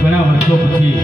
ઘણા વર્ષો પછી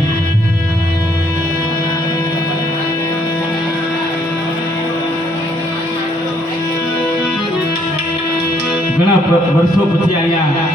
ઘણા વર્ષો પછી અહીંયા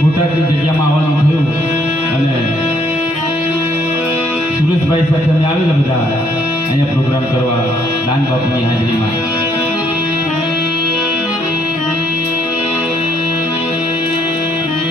બોટાદની જગ્યામાં આવવાનું થયું. સુરેશભાઈ સાથે અમે આવેલા બધા. અહીંયા પ્રોગ્રામ કરવા દાન બાપુની હાજરીમાં.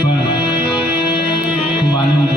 પણ ખૂબ આનંદ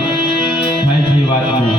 થાય છે વાતનો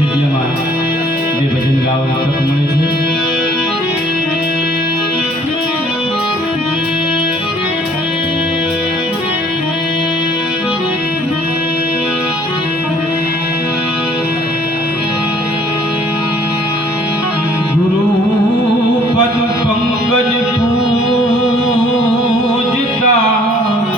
જગ્યામાં બે ભજન ગાવાની તક મળે છે.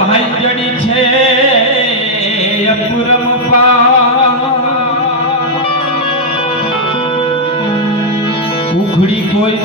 ભાઈ જડી છે અપુરમ muy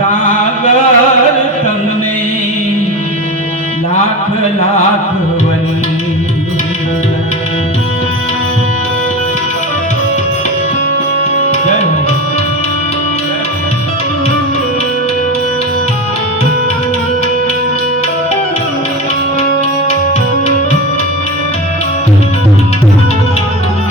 સાગર તમને. લાખ લાખ વંદન.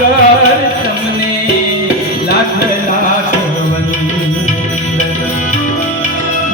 સાગર તમને લાખ લાખ વંદન.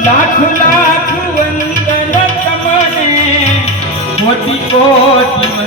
લાખ લાખ વંદન તમને કોટી કોટી